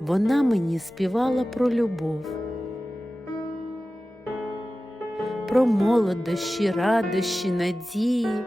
Вона мені співала про любов, про молодощі, радощі, надії.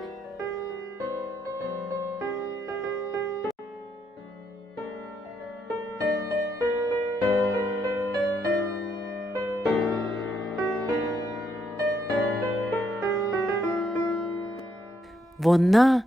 Вона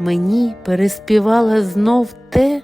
мені переспівала знов те,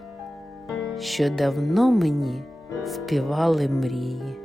що давно мені співали мрії.